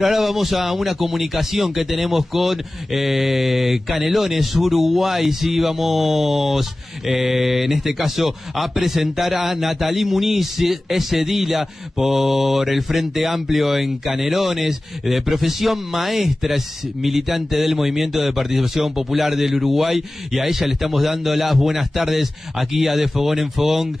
Ahora vamos a una comunicación que tenemos con eh, Canelones, Uruguay. Sí, vamos eh, en este caso a presentar a Natalí Muniz, edila por el Frente Amplio en Canelones, de profesión maestra, es militante del Movimiento de Participación Popular del Uruguay y a ella le estamos dando las buenas tardes aquí a De Fogón en Fogón.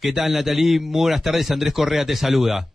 ¿Qué tal Natalí? Muy buenas tardes, Andrés Correa te saluda.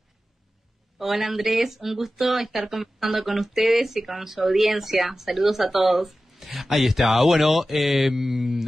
Hola Andrés, un gusto estar conversando con ustedes y con su audiencia. Saludos a todos. Ahí está. Bueno, eh,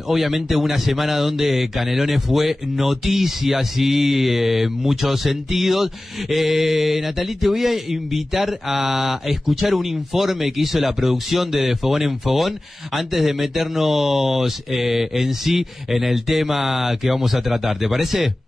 obviamente una semana donde Canelones fue noticia, sí, en muchos sentidos. Eh, Natalie, te voy a invitar a escuchar un informe que hizo la producción de, de Fogón en Fogón antes de meternos eh, en sí en el tema que vamos a tratar. ¿Te parece?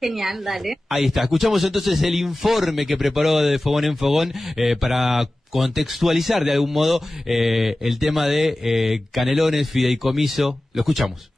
Genial, dale. Ahí está. Escuchamos entonces el informe que preparó de Fogón en Fogón eh, para contextualizar de algún modo eh, el tema de eh, Canelones, fideicomiso. Lo escuchamos.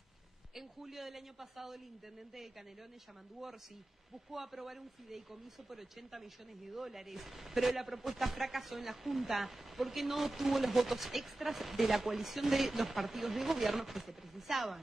En julio del año pasado, el intendente de Canelones, Yamandu Orsi, buscó aprobar un fideicomiso por 80 millones de dólares, pero la propuesta fracasó en la Junta porque no obtuvo los votos extras de la coalición de los partidos de gobierno que se precisaban.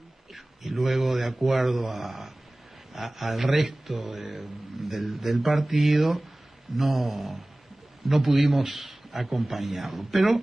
Y luego, de acuerdo a a, al resto de, del, partido, no, no pudimos acompañarlo. Pero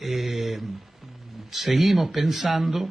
eh, seguimos pensando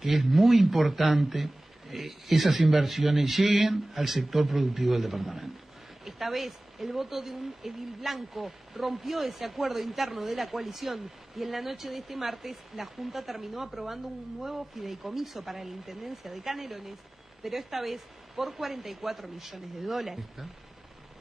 que es muy importante eh, esas inversiones lleguen al sector productivo del departamento. Esta vez el voto de un edil blanco rompió ese acuerdo interno de la coalición y en la noche de este martes la Junta terminó aprobando un nuevo fideicomiso para la Intendencia de Canelones, pero esta vez por 44 millones de dólares.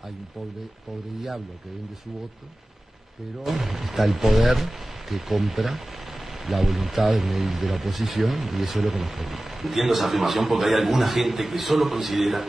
Hay un pobre, pobre diablo que vende su voto, pero está el poder que compra la voluntad de, la oposición y eso es lo que nos preocupa. Entiendo esa afirmación porque hay alguna gente que solo considera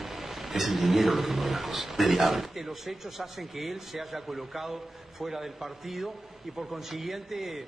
que es el dinero lo que mueve las cosas. De diablo. Los hechos hacen que él se haya colocado fuera del partido y por consiguiente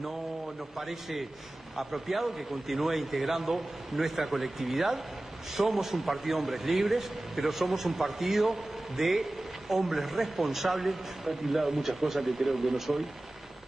no nos parece apropiado que continúe integrando nuestra colectividad. Somos un partido de hombres libres, pero somos un partido de hombres responsables. He tildado muchas cosas que creo que no soy.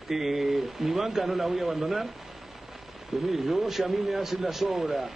Eh, mi banca no la voy a abandonar. Pues yo si a mí me hacen las obras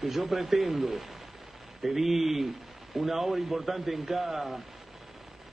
que yo pretendo, pedí una obra importante en cada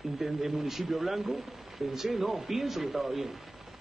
municipio blanco, pensé, no, pienso que estaba bien.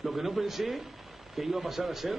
Lo que no pensé que iba a pasar a ser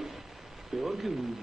peor que un,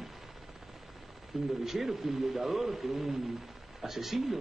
que un guerrillero, que un violador, que un asesino.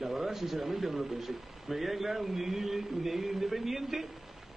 La verdad, sinceramente, no lo pensé. Me voy a declarar un edil independiente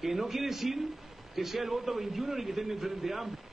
que no quiere decir que sea el voto 21 ni que esté en el Frente Amplio.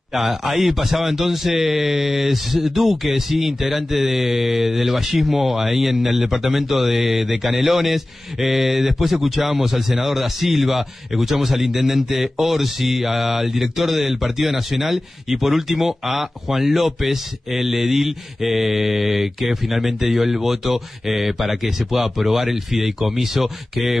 Ah, ahí pasaba entonces Duque, sí, integrante de, del vallismo ahí en el departamento de, Canelones. Eh, después escuchábamos al senador da Silva, escuchamos al intendente Orsi, al director del Partido Nacional y por último a Juan López, el edil eh, que finalmente dio el voto eh, para que se pueda aprobar el fideicomiso que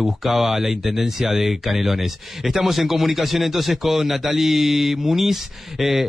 buscaba la intendencia de Canelones. Estamos en comunicación entonces con Natalie Muniz.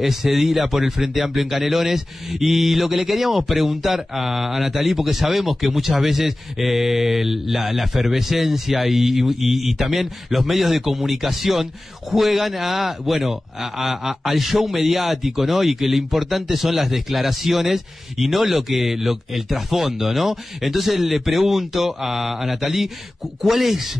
Es edila por el Frente Amplio en Canelones. Y lo que le queríamos preguntar a, a Natalí, porque sabemos que muchas veces eh, la, efervescencia y, también los medios de comunicación juegan a, bueno, a, al show mediático, ¿no? Y que lo importante son las declaraciones y no lo que, lo, el trasfondo, ¿no? Entonces le pregunto a, a Natalí, ¿cuál es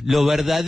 lo verdadero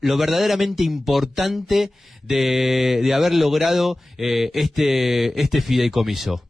lo verdaderamente importante de, de haber logrado eh, este, este fideicomiso?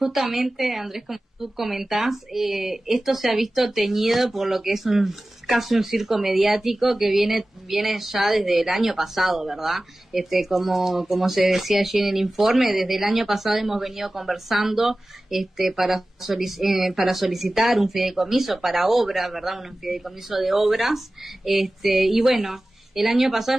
Justamente, Andrés, como tú comentás, eh, esto se ha visto teñido por lo que es un casi un circo mediático que viene viene ya desde el año pasado, ¿verdad? Este, como como se decía allí en el informe, desde el año pasado hemos venido conversando este para eh, para solicitar un fideicomiso para obras, ¿verdad? Un fideicomiso de obras, este y bueno, el año pasado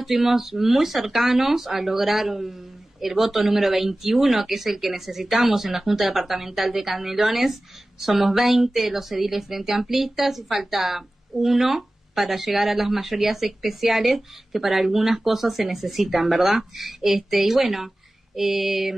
estuvimos muy cercanos a lograr un, el voto número 21, que es el que necesitamos en la Junta Departamental de Canelones. Somos 20 los ediles frente amplistas y falta uno para llegar a las mayorías especiales que para algunas cosas se necesitan, ¿verdad? Este, y bueno, eh,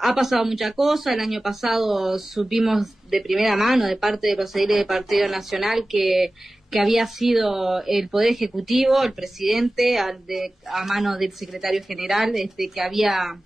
ha pasado mucha cosa. El año pasado supimos de primera mano de parte de los ediles del Partido Nacional que que había sido el Poder Ejecutivo, el presidente, a, de, a mano del secretario general, este, que había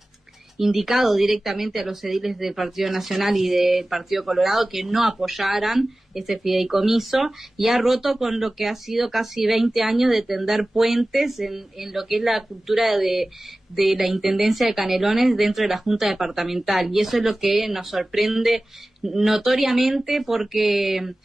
indicado directamente a los ediles del Partido Nacional y del Partido Colorado que no apoyaran este fideicomiso y ha roto con lo que ha sido casi 20 años de tender puentes en, en lo que es la cultura de, de la Intendencia de Canelones dentro de la Junta Departamental. Y eso es lo que nos sorprende notoriamente porque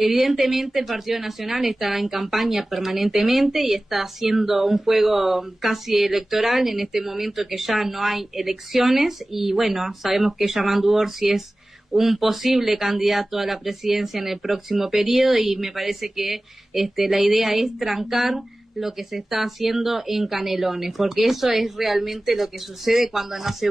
Evidentemente el Partido Nacional está en campaña permanentemente y está haciendo un juego casi electoral en este momento que ya no hay elecciones y bueno, sabemos que Yamandu Orsi es un posible candidato a la presidencia en el próximo periodo y me parece que este, la idea es trancar lo que se está haciendo en Canelones, porque eso es realmente lo que sucede cuando no se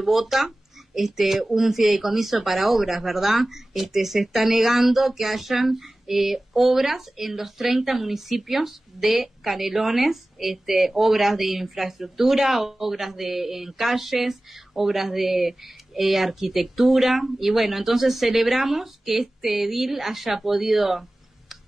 vota este, un fideicomiso para obras, ¿verdad? Este, se está negando que hayan eh, obras en los 30 municipios de Canelones, este, obras de infraestructura, obras de calles, obras de eh, arquitectura. Y bueno, entonces celebramos que este edil haya podido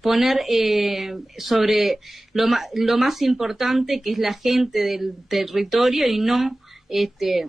poner eh, sobre lo, lo más importante que es la gente del territorio y no este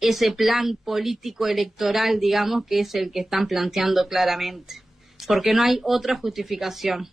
ese plan político electoral, digamos, que es el que están planteando claramente porque no hay otra justificación.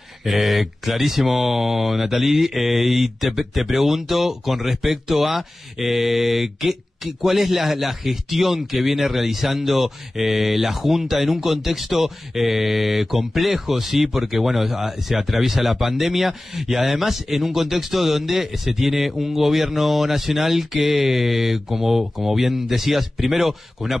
Eh, clarísimo, Natalí. Eh, y te, te, pregunto con respecto a eh, qué, ¿Cuál es la, gestión que viene realizando eh, la Junta en un contexto eh, complejo, sí, porque bueno, se atraviesa la pandemia y además en un contexto donde se tiene un gobierno nacional que, como, como bien decías, primero con una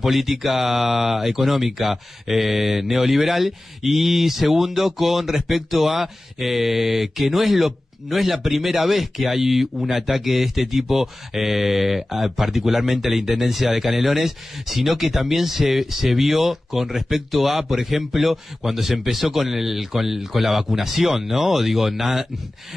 política económica eh, neoliberal y segundo con respecto a que no es lo no es la primera vez que hay un ataque de este tipo, eh, particularmente a la Intendencia de Canelones, sino que también se, vio con respecto a, por ejemplo, cuando se empezó con, el, con, la vacunación, ¿no? Digo, nada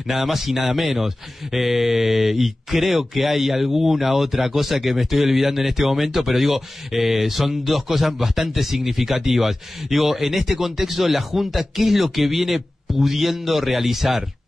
nada más y nada menos. Eh, y creo que hay alguna otra cosa que me estoy olvidando en este momento, pero digo, eh, son dos cosas bastante significativas. Digo, en este contexto, la Junta, ¿qué es lo que viene pudiendo realizar?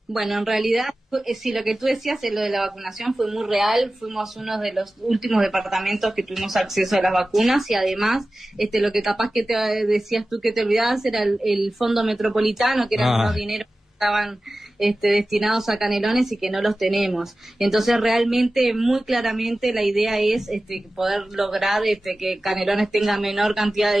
Bueno, en realidad, eh, si lo que tú decías, es lo de la vacunación, fue muy real. Fuimos uno de los últimos departamentos que tuvimos acceso a las vacunas y además, este, lo que capaz que te decías tú que te olvidabas era el, fondo metropolitano, que eran ah. unos dineros que estaban este, destinados a canelones y que no los tenemos. Entonces, realmente, muy claramente, la idea es este, poder lograr este, que canelones tenga menor cantidad de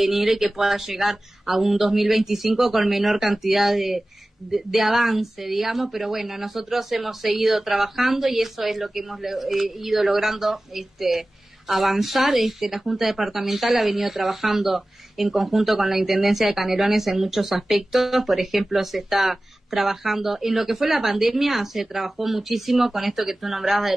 dinero y que pueda llegar a un 2025 con menor cantidad de de, avance, digamos, pero bueno, nosotros hemos seguido trabajando y eso es lo que hemos eh, ido logrando este, avanzar. Este, la Junta Departamental ha venido trabajando en conjunto con la Intendencia de Canelones en muchos aspectos. Por ejemplo, se está trabajando en lo que fue la pandemia, se trabajó muchísimo con esto que tú nombrabas de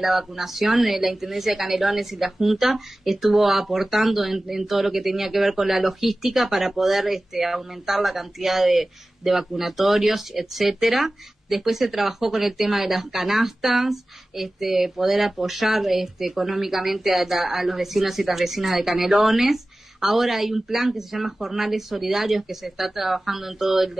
la vacunación. Eh, la Intendencia de Canelones y la Junta estuvo aportando en, todo lo que tenía que ver con la logística para poder este, aumentar la cantidad de, de vacunatorios, etcétera. Después se trabajó con el tema de las canastas, este, poder apoyar este, económicamente a, los vecinos y las vecinas de Canelones. Ahora hay un plan que se llama Jornales Solidarios que se está trabajando en todo el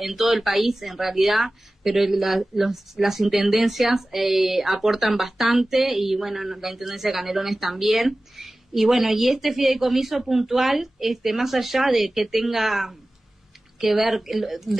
en todo el país en realidad, pero las intendencias eh, aportan bastante y bueno, la intendencia de Canelones también. Y bueno, y este fideicomiso puntual, este, más allá de que tenga que ver,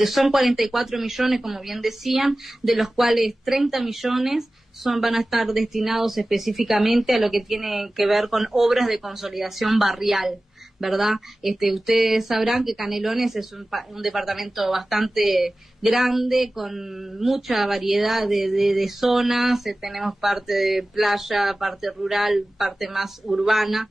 son 44 millones, como bien decían, de los cuales 30 millones son, van a estar destinados específicamente a lo que tiene que ver con obras de consolidación barrial. ¿verdad? Este, ustedes sabrán que Canelones es un, un departamento bastante grande, con mucha variedad de, de, zonas, eh, tenemos parte de playa, parte rural, parte más urbana,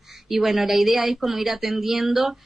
y bueno, la idea es como ir atendiendo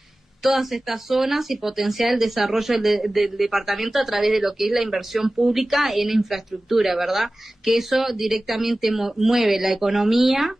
todas estas zonas y potenciar el desarrollo del, departamento a través de lo que es la inversión pública en infraestructura, ¿verdad? Que eso directamente mueve la economía,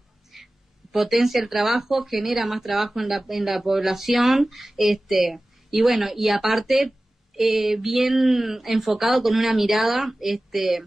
potencia el trabajo, genera más trabajo en la, en la población, este, y bueno, y aparte, eh, bien enfocado con una mirada, este,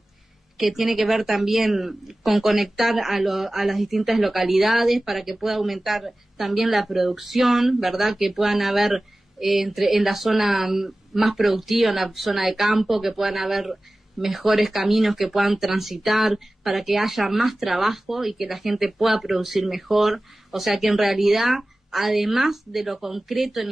que tiene que ver también con conectar a, a, las distintas localidades para que pueda aumentar también la producción, ¿verdad? Que puedan haber entre, en la zona más productiva, en la zona de campo, que puedan haber mejores caminos que puedan transitar para que haya más trabajo y que la gente pueda producir mejor. O sea que en realidad, además de lo concreto en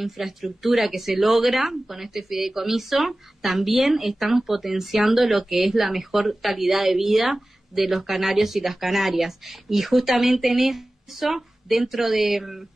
infraestructura que se logra con este fideicomiso, también estamos potenciando lo que es la mejor calidad de vida de los canarios y las canarias. Y justamente en eso, dentro de,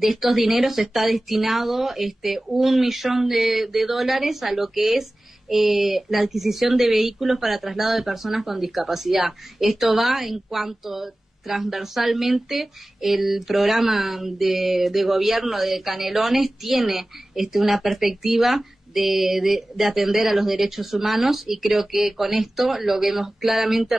estos dineros está destinado este, un millón de dólares a lo que es eh, la adquisición de vehículos para traslado de personas con discapacidad. Esto va en cuanto transversalmente el programa de, gobierno de Canelones tiene este, una perspectiva de, atender a los derechos humanos y creo que con esto lo vemos claramente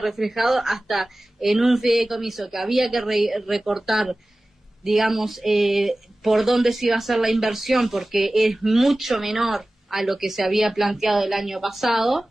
reflejado hasta en un fideicomiso que había que recortar digamos, eh, por dónde se iba a hacer la inversión, porque es mucho menor a lo que se había planteado el año pasado.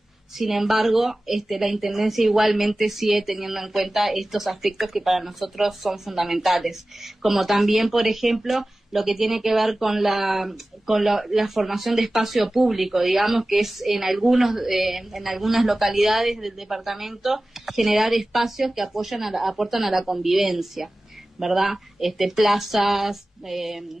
Sin embargo, este, la Intendencia igualmente sigue teniendo en cuenta estos aspectos que para nosotros son fundamentales, como también, por ejemplo, lo que tiene que ver con la, con la, formación de espacio público, digamos que es en algunos eh, en algunas localidades del departamento generar espacios que apoyan a aportan a la convivencia, ¿verdad? Este, plazas, eh,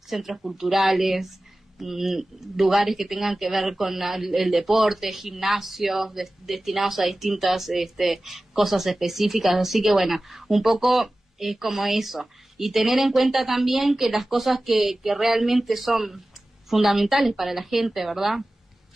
centros culturales, lugares que tengan que ver con el, deporte, gimnasios destinados a distintas este, cosas específicas. Así que bueno, un poco es como eso. Y tener en cuenta también que las cosas que, que realmente son fundamentales para la gente, ¿verdad?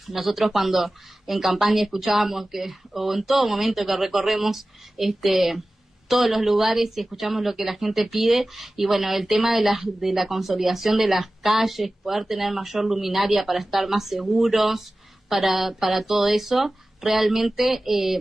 Nosotros cuando en campaña escuchábamos que, o en todo momento que recorremos este, todos los lugares y escuchamos lo que la gente pide. Y bueno, el tema de la, de la consolidación de las calles, poder tener mayor luminaria para estar más seguros, para, para todo eso, realmente eh,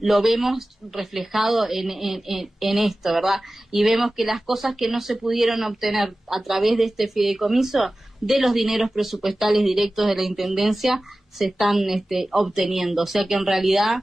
lo vemos reflejado en, en, en, esto, ¿verdad? Y vemos que las cosas que no se pudieron obtener a través de este fideicomiso, de los dineros presupuestales directos de la Intendencia, se están este, obteniendo. O sea que en realidad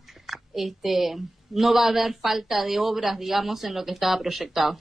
este, no va a haber falta de obras, digamos, en lo que estaba proyectado.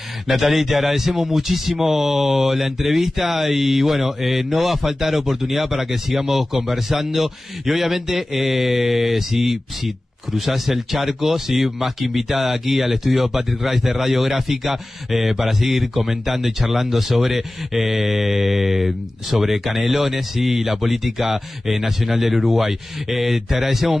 Natalie, te agradecemos muchísimo la entrevista y bueno, eh, no va a faltar oportunidad para que sigamos conversando y obviamente eh, si, si cruzás el charco, sí, más que invitada aquí al estudio Patrick Rice de Radiográfica eh, para seguir comentando y charlando sobre eh, sobre Canelones y la política eh, nacional del Uruguay. te agradecemos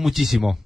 muchísimo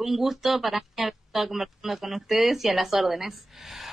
un gusto para mí haber estado conversando con ustedes y a las órdenes.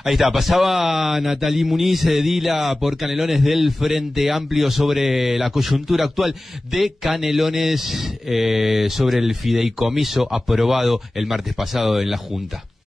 Ahí está, pasaba Natalie Muniz, Dila por Canelones del Frente Amplio sobre la coyuntura actual de Canelones eh, sobre el fideicomiso aprobado el martes pasado en la Junta.